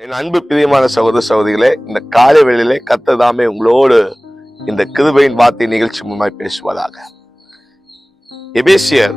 என் அன்பு பிரியமான சகோதர சகோதரிகளே இந்த காலை வேளையிலே கத்ததாமே உங்களோடு இந்த கிருபையின் வார்த்தை நிகழ்ச்சி மூலமாய் பேசுவதாக எபேசியர்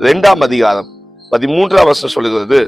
இரண்டாம் அதிகாரம் பதிமூன்றாம் வருஷம் சொல்லுகிறது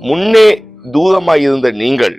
முன்னே தூரமாய் இருந்த நீங்கள்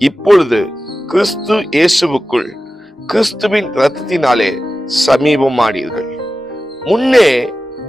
இப்பொழுது கிறிஸ்து இயேசுவுக்குள் கிறிஸ்துவின் ரத்தத்தினாலே சமீபமானீர்கள். முன்னே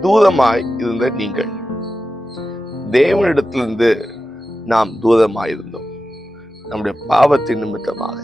தூரமாய் இருந்த நீங்கள் தேவனிடத்திலிருந்து நாம் தூரமாயிருந்தோம் நம்முடைய பாவத்தின் நிமித்தமாக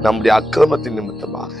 நம்முடைய அக்கிரமத்தின் நிமித்தமாக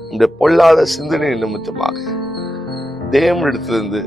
நம்முடைய பொல்லாத சிந்தனை நிமித்தமாக தேவனிடத்திலிருந்து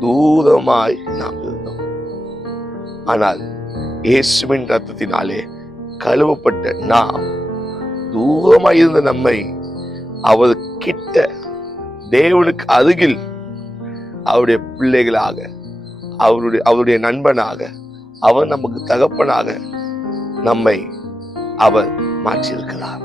தூரமாய் நாம் இருந்தோம். ஆனால் இயேசுவின் ரத்தத்தினாலே கழுவப்பட்ட நாம் தூரமாய் இருந்த நம்மை அவர் கிட்ட தேவனுக்கு அருகில் அவருடைய பிள்ளைகளாக அவருடைய அவருடைய நண்பனாக அவர் நமக்கு தகப்பனாக நம்மை அவர் மாற்றியிருக்கிறார்.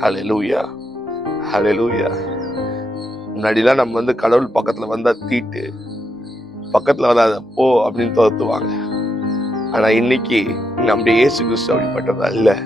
ஹalleluya ஹalleluya முன்னாடிலாம் நம்ம வந்து கடவுள் பக்கத்துல வந்தா தீட்டு பக்கத்துல வராத போ அப்படின்னு துரத்துவாங்க. ஆனா இன்னைக்கு நம்முடைய இயேசு கிறிஸ்து அப்படிப்பட்டது அல்ல.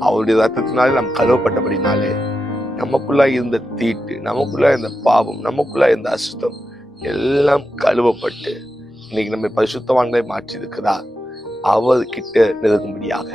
அவருடைய ரத்தத்தினாலே நாம் கழுவப்பட்டபடினாலே நமக்குள்ளா இருந்த தீட்டு நமக்குள்ளா இருந்த பாவம் நமக்குள்ளா இருந்த அசுத்தம் எல்லாம் கழுவப்பட்டு இன்னைக்கு நம்மை பரிசுத்தவான்களை மாற்றி இருக்கிறார் அவர் கிட்ட நெருங்கும்படியாக.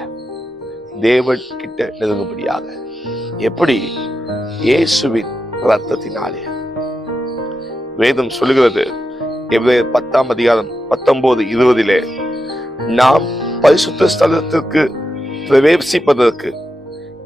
தேவன் கிட்ட நெருங்கும்படியாக. எப்படி? இயேசுவின் ரத்தத்தினாலே வேதம் சொல்லுகிறது எவ்வளவு பத்தாம் அதிகாரம் பத்தொன்பது இருபதிலே நாம் பரிசுத்த ஸ்தலத்திற்கு பிரவேசிப்பதற்கு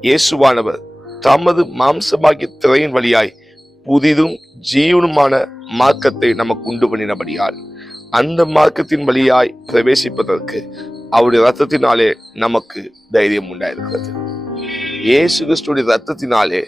இயேசுவானவர் தமது மாம்சமாகிய திரையின் வழியாய் புதிதும் ஜீவனுமான மார்க்கத்தை நமக்கு உண்டு பண்ணினபடியால் அந்த மார்க்கத்தின் வழியாய் பிரவேசிப்பதற்கு அவருடைய ரத்தத்தினாலே நமக்கு தைரியம் உண்டாயிருக்கிறது. இயேசு கிறிஸ்துடைய ரத்தத்தினாலே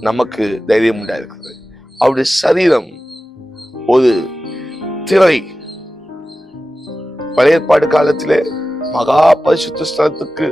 நமக்கு தைரியம் உண்டாயிருக்கிறது. அவருடைய சரீரம் ஒரு திரை. பழைய ஏற்பாடு காலத்திலே மகா பரிசுத்த ஸ்தலத்துக்கு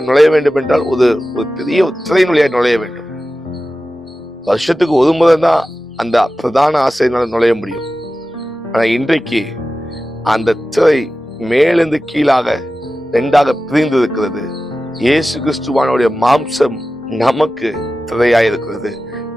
நுழைய வேண்டும் என்றால் ஒரு ஒரு பெரிய திரை நுழையாய் நுழைய வேண்டும். வருஷத்துக்கு ஒரு முறை தான் அந்த பிரதான ஆசையினால் நுழைய முடியும். ஆனால் இன்றைக்கு அந்த திரை மேலிருந்து கீழாக ரெண்டாக பிரிந்து இருக்கிறது. இயேசு கிறிஸ்துவானுடைய மாம்சம் நமக்கு திரையாய் இருக்கிறது.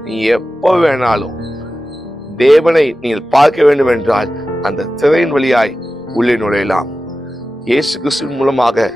நீ எப்போ வேணாலும் தேவனை நீங்கள் பார்க்க வேண்டும் என்றால் அந்த திரையின் வழியாய் உள்ளே நுழையலாம். இயேசு கிறிஸ்துவின் மூலமாக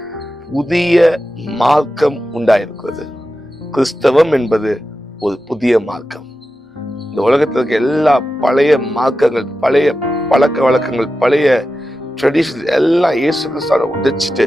புதிய மார்க்கம் உண்டாயிருக்கிறது. கிறிஸ்தவம் என்பது ஒரு புதிய மார்க்கம். இந்த உலகத்திற்கு எல்லா பழைய மார்க்கங்கள் பழைய பழக்க வழக்கங்கள் பழைய ட்ரெடிஷன் எல்லாம் இயேசு கிறிஸ்தாவை உடைச்சிட்டு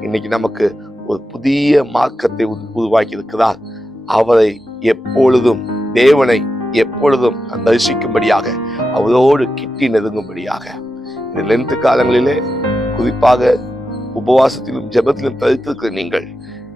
இன்னைக்கு நமக்கு ஒரு புதிய மார்க்கத்தை உருவாக்கி இருக்கிறார் அவரை எப்பொழுதும் தேவனை எப்பொழுதும் தரிசிக்கும்படியாக அவரோடு கிட்டி நெருங்கும்படியாக. இந்த லென்த் காலங்களிலே குறிப்பாக உபவாசத்திலும் ஜெபத்திலும் தரித்திருக்கிற நீங்கள்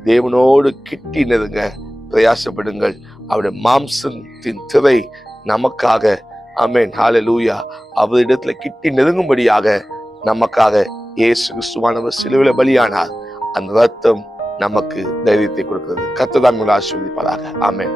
தேவனோடு கிட்டி நெருங்க பிரயாசப்படுங்கள். அவருடைய மாம்சத்தின் திரை நமக்காக அமேன் லூயா அவரிடத்துல கிட்டி நெருங்கும்படியாக நமக்காக இயேசு கிறிஸ்துவானவர் சிலுவில பலியானார். அந்த ரத்தம் நமக்கு தைரியத்தை கொடுக்கிறது. கத்ததான் ஆசீர்வதிப்பதாக ஆமேன்.